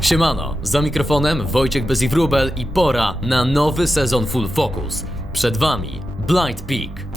Siemano, za mikrofonem Wojciech Bezivrubel i pora na nowy sezon Full Focus. Przed Wami Blind Peak.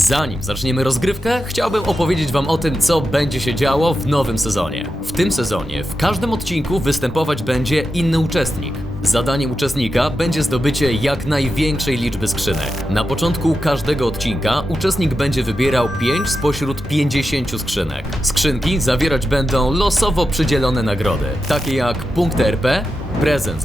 Zanim zaczniemy rozgrywkę, chciałbym opowiedzieć Wam o tym, co będzie się działo w nowym sezonie. W tym sezonie w każdym odcinku występować będzie inny uczestnik. Zadaniem uczestnika będzie zdobycie jak największej liczby skrzynek. Na początku każdego odcinka uczestnik będzie wybierał 5 spośród 50 skrzynek. Skrzynki zawierać będą losowo przydzielone nagrody, takie jak punkty RP, prezent z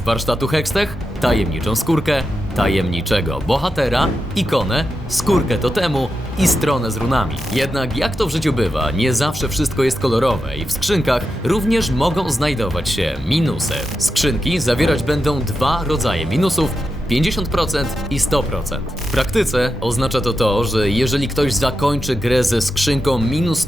warsztatu Hextech, tajemniczą skórkę, tajemniczego bohatera, ikonę, skórkę totemu i stronę z runami. Jednak jak to w życiu bywa, nie zawsze wszystko jest kolorowe i w skrzynkach również mogą znajdować się minusy. Skrzynki zawierać będą dwa rodzaje minusów, 50% i 100%. W praktyce oznacza to to, że jeżeli ktoś zakończy grę ze skrzynką minus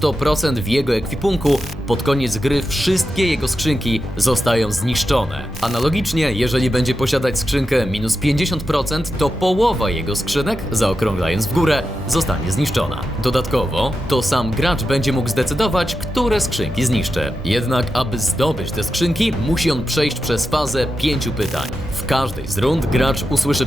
100% w jego ekwipunku, pod koniec gry wszystkie jego skrzynki zostają zniszczone. Analogicznie, jeżeli będzie posiadać skrzynkę minus 50%, to połowa jego skrzynek, zaokrąglając w górę, zostanie zniszczona. Dodatkowo, to sam gracz będzie mógł zdecydować, które skrzynki zniszczy. Jednak, aby zdobyć te skrzynki, musi on przejść przez fazę pięciu pytań. W każdej z rund gracz usłyszy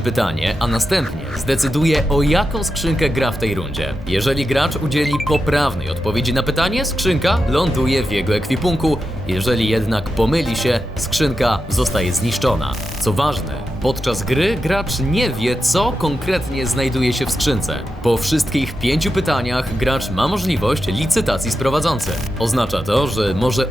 pytanie, a następnie zdecyduje o jaką skrzynkę gra w tej rundzie. Jeżeli gracz udzieli poprawnej odpowiedzi na pytanie, skrzynka ląduje w jego ekwipunku. Jeżeli jednak pomyli się, skrzynka zostaje zniszczona. Co ważne, podczas gry gracz nie wie, co konkretnie znajduje się w skrzynce. Po wszystkich pięciu pytaniach gracz ma możliwość licytacji z prowadzącym. Oznacza to, że może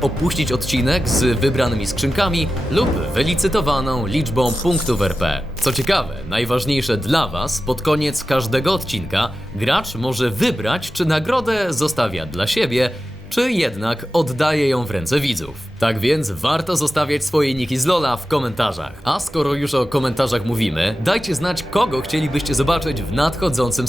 opuścić odcinek z wybranymi skrzynkami lub wylicytowaną liczbą punktów RP. Co ciekawe, najważniejsze dla Was, pod koniec każdego odcinka gracz może wybrać, czy nagrodę zostawia dla siebie, czy jednak oddaje ją w ręce widzów. Tak więc warto zostawiać swoje niki z Lola w komentarzach. A skoro już o komentarzach mówimy, dajcie znać, kogo chcielibyście zobaczyć w nadchodzącym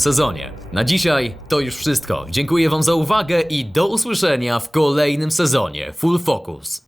sezonie. Na dzisiaj to już wszystko. Dziękuję Wam za uwagę i do usłyszenia w kolejnym sezonie Full Focus.